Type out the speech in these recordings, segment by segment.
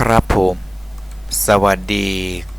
ครับผม สวัสดี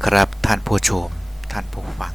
ครับท่านผู้ชม ท่านผู้ฟัง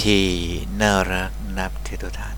ที่น่ารักนับถือทุกท่าน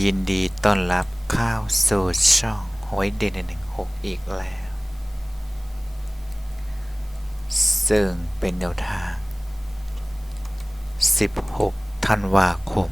ยินดีต้อนรับเข้าสู่ช่องหวยเด่นหนึ่งหกอีกแล้ว ซึ่งเป็นแนวทาง 16 ธันวาคม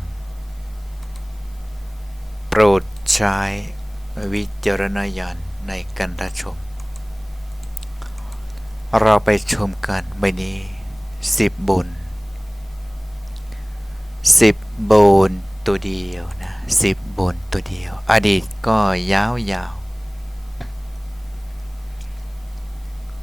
โปรดใช้ วิจารณญาณในการรับชม เราไปชมกันใบนี้10บน10บนตัวเดียวนะ10บบนตัวเดียว อดีตก็ยาวยาวๆ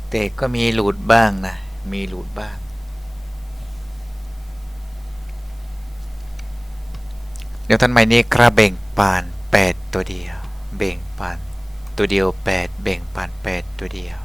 แต่ก็มีหลุดบ้างนะ มีหลุดบ้าง เดี๋ยวท่านใหม่นี้ครับแบ่งปาน8ตัวเดียว แบ่งปัน ตัวเดียว 8 แบ่งปัน 8 ตัวเดียว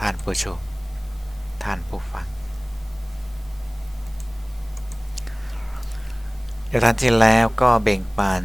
ท่านผู้ชม ท่านผู้ฟังเดี๋ยวท่านที่แล้วก็แบ่งปัน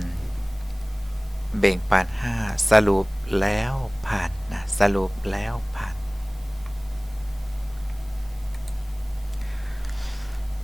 แบ่งปัน 5 สรุปแล้วผ่านนะสรุปแล้วผ่าน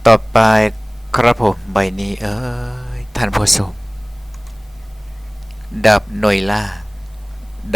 ต่อไปครับผมใบนี้เอ้ยท่านผู้ชม ดับหน่วยล่าง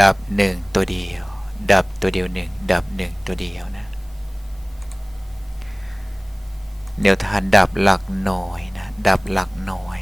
ดับหนึ่งตัวเดียว ดับตัวเดียวหนึ่งดับหนึ่งตัวเดียวนะเดี๋ยวทานดับหลักหน่วยนะ ดับหลักหน่วย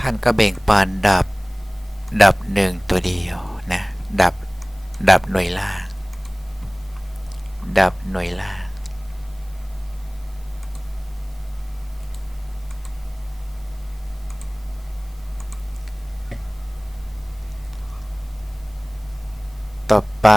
ท่านก็เบ่งปานดับ ดับหนึ่งตัวเดียวนะ ดับ ดับหน่วยล่าง ดับหน่วยล่าง ต่อไป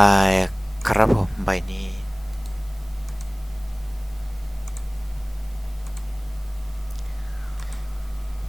ครับผมใบนี้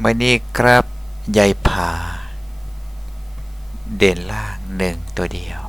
ใบนี้ครับใยผาเด่นล่างหนึ่งตัวเดียว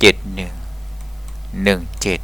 เจ็ดหนึ่งหนึ่งเจ็ด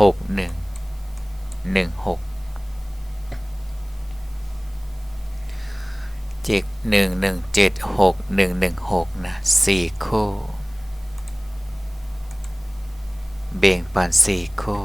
หกหนึ่งหนึ่งหก จ็ดหนึ่งหนึ่งเจ็ดหกหนึ่งหนึ่งหกนะสี่คู่ เบ่งปันสี่คู่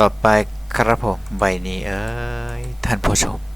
ต่อไปครับผม ใบนี้เอ้ย ท่านผู้ชม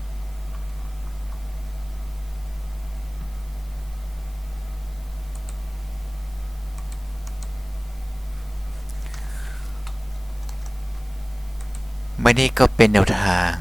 ไม่นี่ก็เป็นแนวทาง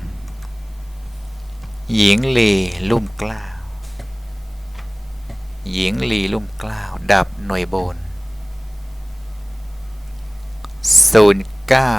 หญิงลีลุ่มกล้าวหญิงลีลุ่มกล้าวดับหน่วยบนศูนย์เก้า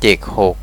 เจ็ดหก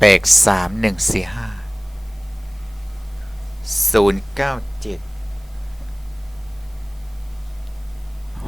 แปดสามหนึ่งสี่ห้าศูนย์เก้าเจ็ด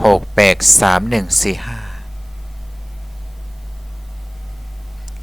หกแปดสามหนึ่งสี่ห้า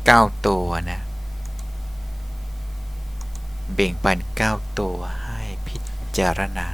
เก้าตัวนะ เบ่งปันเก้าตัวให้พิจารณา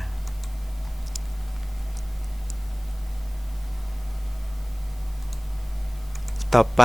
ต่อไป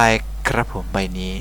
ครับผมใบนี้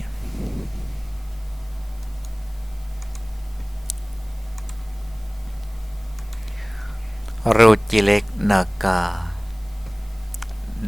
รูจิเล็กนากา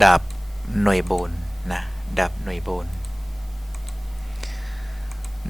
ดับหน่วยบนนะดับหน่วยบน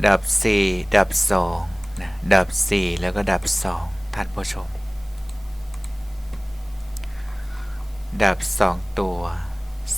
ดับสี่ดับสองนะดับสี่แล้วก็ดับสองท่านผู้ชม ดับสองตัว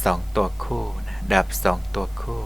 สองตัวคู่นะดับสองตัวคู่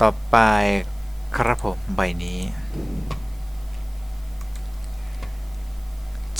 ต่อไปครับผมใบนี้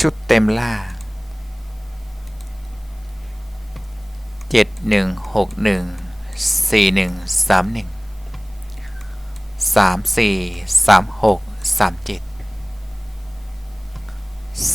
ชุดเต็มล่า งเจ็ดหนึ่งหกหนึ่งสี่หนึ่งสามหนึ่งสามสี่สามหกสามเจ็ด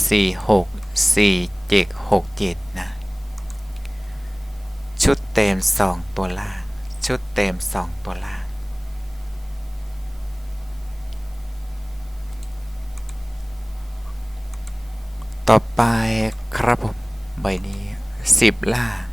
สี่หกสี่เจ็ดหกเจ็ดนะ ชุดเต็มสองตัวล่าง ชุดเต็มสองตัวล่าง ต่อไปครับผม ใบนี้สิบล่าง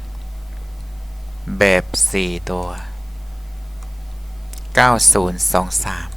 แบบสี่ตัวเก้าศูนย์สองสาม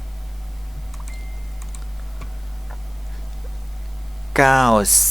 เก้า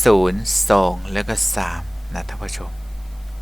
ศูนย์สองแล้วก็สามนะท่านผู้ชม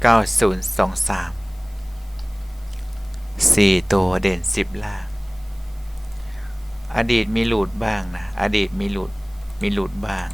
เก้าศูนย์สองสามสี่ตัวเด่นสิบล่าง อดีตมีหลุดบ้างนะ อดีตมีหลุด มีหลุดบ้าง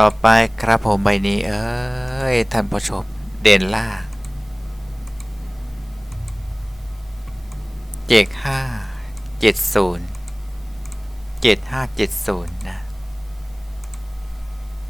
ต่อไปครับผมใบนี้ เอ้ย ท่านผู้ชม เดนล่าเจ็ดห้าเจ็ดศูนย์เจ็ดห้าเจ็ดศูนย์นะ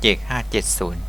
เจ็ดห้าเจ็ดศูนย์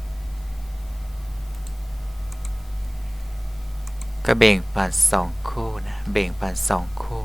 ก็เบ่งปันสองคู่นะ เบ่งปันสองคู่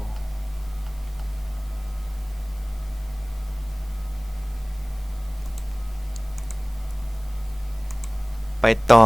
ไปต่อ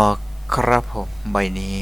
ครับผมใบนี้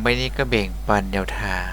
ใบนี้ก็เบ่งปันแนวทาง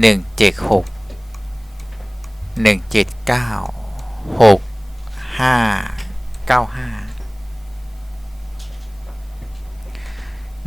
หนึ่งเจ็ดหก หนึ่งเจ็ดเก้า หก ห้า เก้าห้า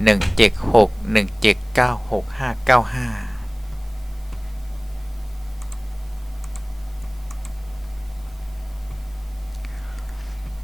หนึ่งเจ็ดหก หนึ่งเจ็ดเก้าหกห้าเก้าห้า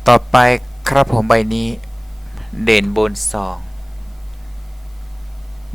ต่อไปครับผมใบนี้ เด่นบนสอง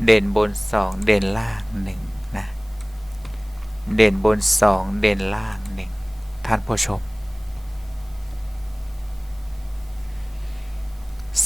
เด่นบนสองเด่นล่างหนึ่งนะ เด่นบนสองเด่นล่างหนึ่งท่านผู้ชม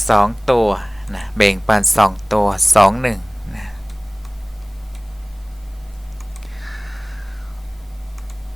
สองตัวนะเบ่งปันสองตัวสองหนึ่งนะ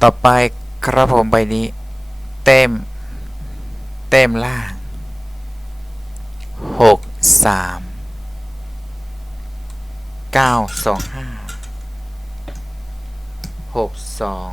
ต่อไปครับผมใบนี้ เต็ม เต็มล่างหกสามเก้าสองห้าหกสอง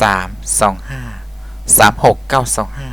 สามสองห้าสามหกเก้าสองห้า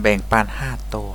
แบ่งปันห้าตัว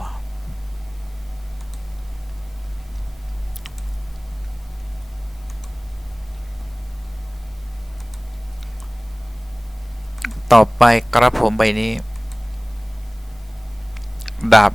ต่อไปกระผมใบนี้ ดับ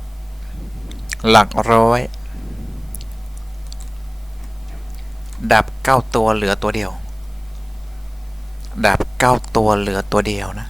หลักร้อย ดับเก้าตัวเหลือตัวเดียว ดับเก้าตัวเหลือตัวเดียวนะ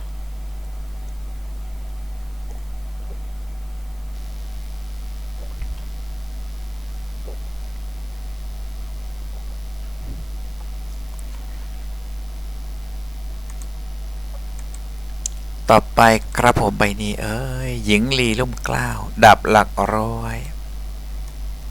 ต่อไปกระผมใบนี้เอ้ยหญิงลีลุ่มกล้าว ดับหลักร้อย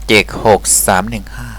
เจกหกสามหนึ่งห้า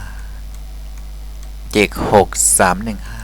เจกหกสามหนึ่งห้า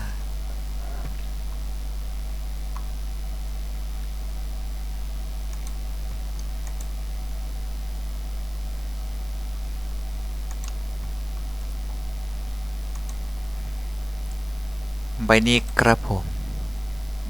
ใบนี้กระผม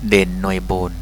เด่นหน่วยบน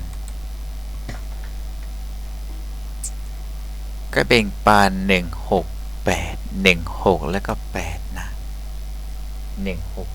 ก็เบ่งปานหนึ่งหกแปดหนึ่งหกแล้วก็แปดนะหนึ่งหก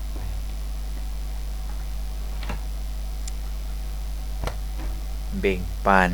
เบ่งปัน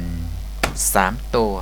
สามตัว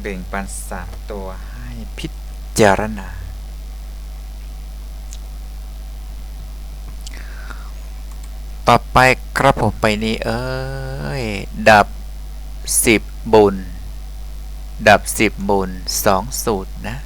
เบ่งปันสามตัวให้พิจารณา ต่อไปครับผมไปนี้เอ้ย ดับสิบบุญ ดับสิบบุญสองสูตรนะ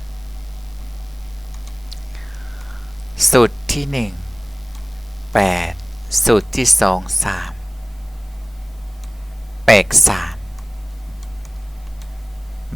สูตรที่หนึ่งแปดสูตรที่สองสามแปดสาม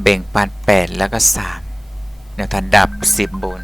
เบ่งปันแปดแล้วก็สามแนวทางดับสิบบุญ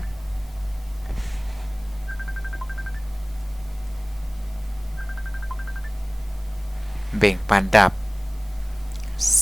เบ่งปันดับ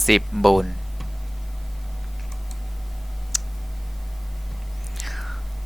สิบบุญ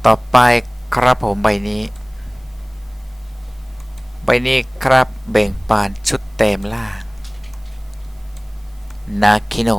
ต่อไปครับผมใบนี้ ใบนี้ครับเบ่งปานชุดเต็มล่างนาคิโน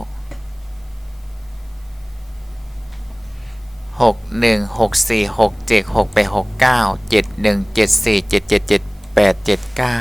หกหนึ่งหกสี่หกเจ็ดหกแปดหกเก้าเจ็ดหนึ่งเจ็ดสี่เจ็ดเจ็ดเจ็ดแปดเจ็ดเก้า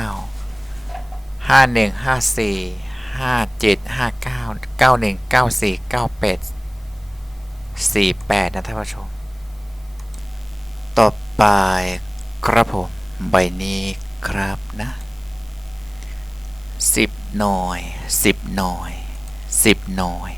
ห้าหนึ่งห้าสี่ห้าเจ็ดห้าเก้าเก้าหนึ่งเก้าสี่เก้าแปดสี่แปดนะท่านผู้ชม ต่อไปครับผม ใบนี้ครับนะสิบหน่อยสิบหน่อยสิบหน่อย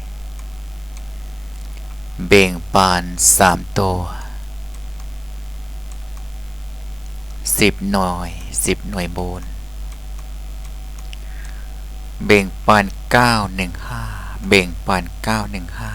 เบ่งปานสามตัวสิบหน่อยสิบหน่วยบน เบ่งปานเก้าหนึ่งห้าเบ่งปานเก้าหนึ่งห้า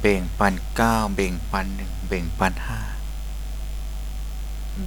เบ่งปันเก้าเบ่งปันหนึ่งเบ่งปันห้า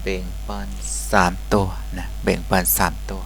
เบ่งปันสามตัวนะเบ่งปันสามตัว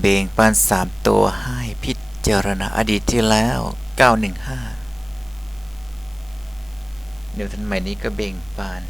เบ่งปันสามตัวให้พิจารณาอดีตที่แล้ว915เดี๋ยวทันใหม่นี้ก็เบ่งปัน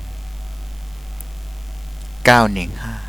915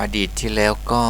อดีตที่แล้วก็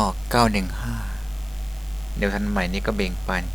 915 เดี๋ยวทันใหม่นี้ก็เบ่งปัน 915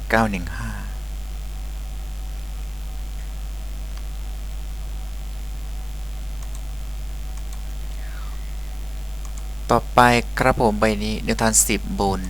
ต่อไปกระผมใบนี้นิทานสิบบน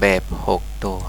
แบบหกตัว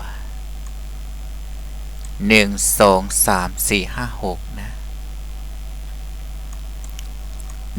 หนึ่งสองสามสี่ห้าหกนะ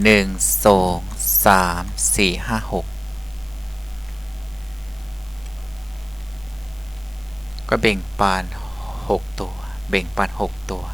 หนึ่ง สามสี่ห้าหกก็เบ่งปานหกตัว เบ่งปานหกตัว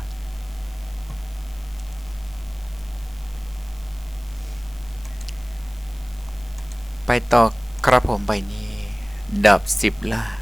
ไปต่อกระผมใบนี้ ดับสิบล่าง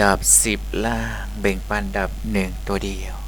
ดับสิบล่าง เบ่งปันดับหนึ่งตัวเดียว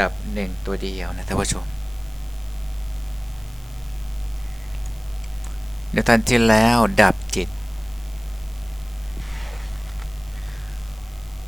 ดับหนึ่งตัวเดียวนะท่านผู้ชมเดี๋ยวทันที่แล้วดับจิต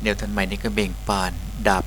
เดี๋ยวทันใหม่นี้ก็เบ่งปาน ดับ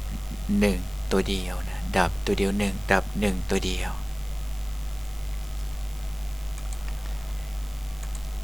หนึ่งตัวเดียวนะ ดับตัวเดียวหนึ่งดับหนึ่งตัวเดียว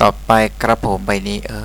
ต่อไปกระผมใบนี้ เอ้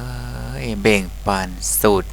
ยเบ่งปานสูตร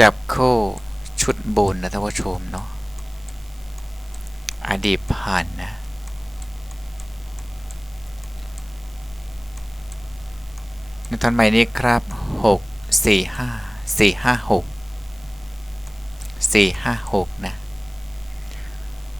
จับคู่ ชุดบนนะท่านผู้ชมเนาะอดีตผ่านนะนิทานใหม่นี้ครับ 6 4 5 4 5 6 4 5 6 นะ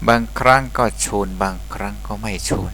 บางครั้งก็ชน บางครั้งก็ไม่ชน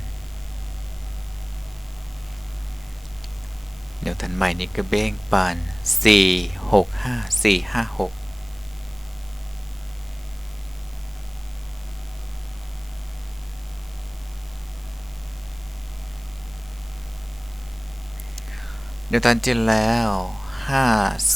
เดี๋ยวทันใหม่นี้ก็เบ้งปาน4 6 5 4 5 6 นิวตันจินแล้วห้า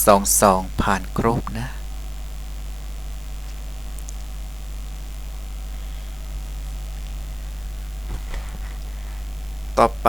สองสองผ่านครบนะต่อไป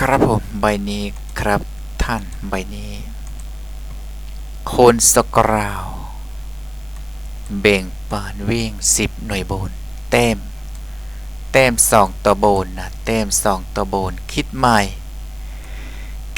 ครับผมใบนี้ครับท่านใบนี้ โคนสกราว เบ่งปานวิ่ง 10 หน่วยโบนเต็มเต็ม2ตัวโบนนะเต็ม2ตัวโบนคิดใหม่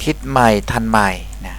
คิดใหม่ทันใหม่นะ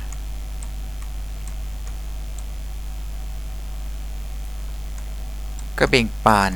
ก็เบ่งปาน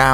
90183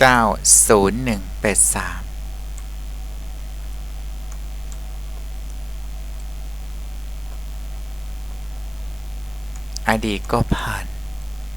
90183อดีตก็ผ่าน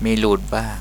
มีหลุดบ้าง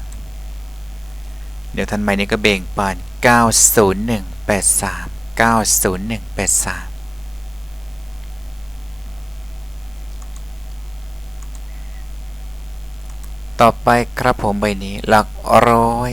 เดี๋ยวทันใหม่นี้ก็เบ่งปาน 90183 90183ต่อไปครับผมใบนี้หลักร้อย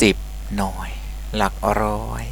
สิบหน่วย หลักร้อย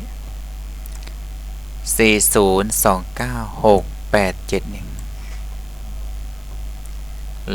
สี่ศูนย์สองเก้าหกแปดเจ็ดหนึ่ง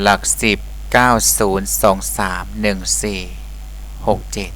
หลักสิบเก้าศูนย์สองสามหนึ่งสี่หกเจ็ด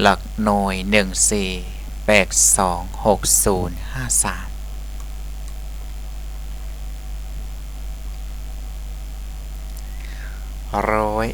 หลักหน่วยหนึ่งสี่แปดสองหกศูนย์ห้าสามร้อย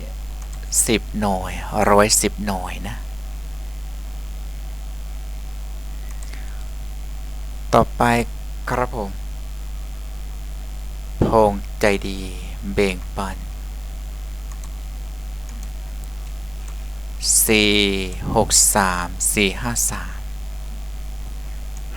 สิบหน่วยร้อยสิบหน่วยนะ ต่อไปครับผมพงใจดีเบ่งปัน สี่หกสามสี่ห้าสาม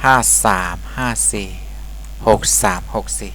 ห้าสามห้าสี่หกสามหกสี่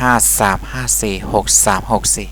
ห้าสามห้าสี่หกสามหกสี่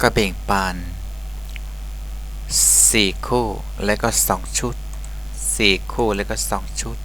ก็เบ่งปานสี่คู่และก็สองชุด สี่คู่แล้วก็สองชุด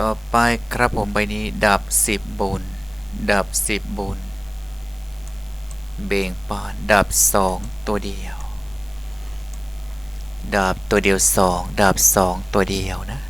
ต่อไปครับผมใบนี้ดับสิบบุญ ดับสิบบุญ เบ่งปานดับสองตัวเดียว ดับตัวเดียวสองดับสองตัวเดียวนะ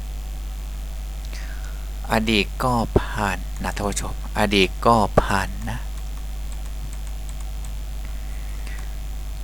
อดีตก็ผ่านนะท่านผู้ชม อดีตก็ผ่านนะ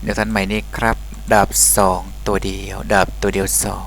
เดี๋ยวท่านใหม่นี้ครับดับสองตัวเดียวดับตัวเดียวสอง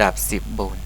ดับสิบบุญ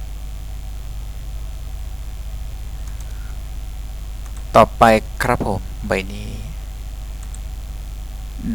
ต่อไปครับผม ใบนี้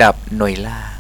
ดับหน่วยล่าง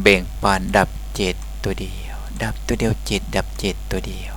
เบ่งปานดับเจ็ดตัวเดียว ดับตัวเดียวเจ็ดดับเจ็ดตัวเดียว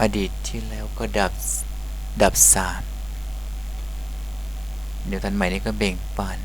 อดีตที่แล้วก็ดับดับสามเดี๋ยวท่านใหม่นี้ก็เบ่งปาน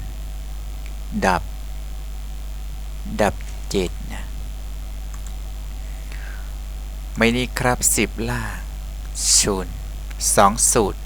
ดับ ดับเจ็ดนะไม่นี่ครับสิบล่างศูนย์สองสูตร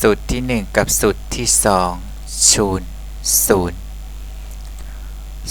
สูตรที่หนึ่งกับสูตรที่สองศูนย์ศูนย์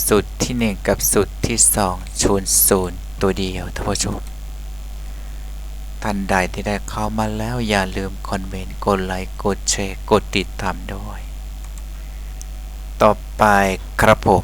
สูตรที่หนึ่งกับสูตรที่สองศูนย์ศูนย์ตัวเดียวท่านผู้ชมท่านใดที่ได้เข้ามาแล้วอย่าลืมคอมเมนต์กดไลค์กดแชร์กดติดตามด้วย ไปครับผม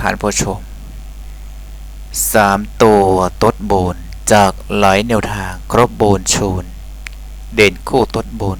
ท่านผู้ชมสามตัวตดบนจากหลายแนวทางครบโบนชูน เด่นคู่ตดบน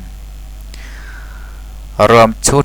รวมชุด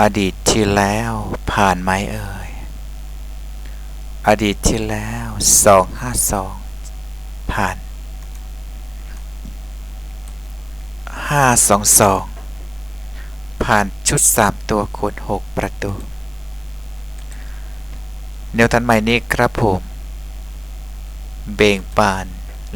อดีตที่แล้วผ่านไหมเอ่ย อดีตที่แล้วสองห้าสองผ่านห้าสองสอง ผ่านชุด 3 ตัวคูณ6 ประตู แนวตันใหม่นี้ครับผม เบ่งปาน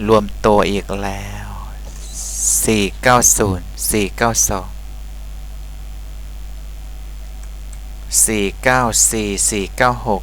รวมตัวอีกแล้ว 490 492 494 496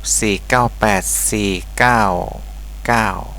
498 499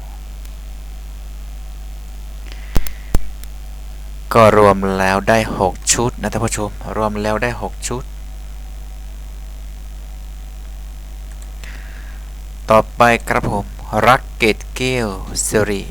ก็รวมแล้วได้หกชุดนะท่านผู้ชม รวมแล้วได้หกชุด ต่อไปครับผม รักเกตเกลสิริ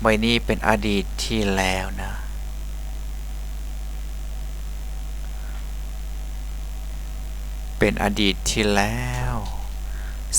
ใบนี้เป็นอดีตที่แล้วนะ เป็นอดีตที่แล้ว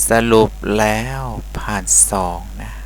สรุปแล้วผ่านสองนะ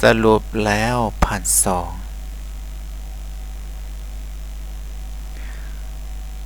สรุปแล้วผ่านสอง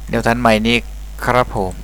เดี๋ยวท่านใหม่นี้ครับผม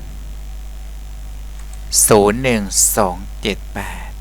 ศูนย์หนึ่งสองเจ็ดแปด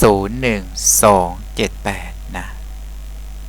ศูนย์หนึ่งสองเจ็ดแปดนะ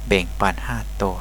เบ่งปันห้าตัว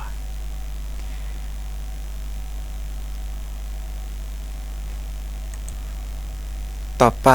ต่อไป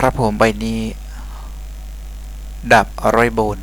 ครับผมใบนี้ ดับร้อยโบน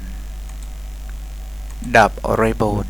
ดับอร้อยโบน90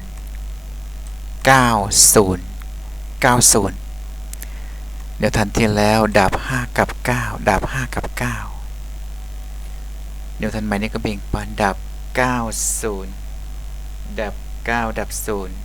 90 เดี๋ยวทันทีแล้วดับ 5 กับ 9 ดับ 5 กับ 9 เดี๋ยวทันใหม่นี้ก็เบ่งปันดับ 90 ดับ 9 ดับ 0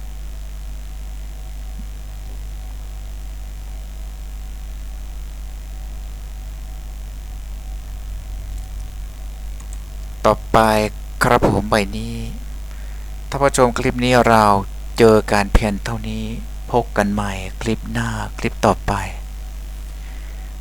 ต่อไปครับผมใบนี้ถ้าผู้ชมคลิปนี้เราเจอการเพียนเท่านี้พบกันใหม่คลิปหน้าคลิปต่อไป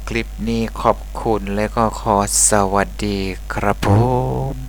คลิปนี้ขอบคุณและก็ขอสวัสดีครับผม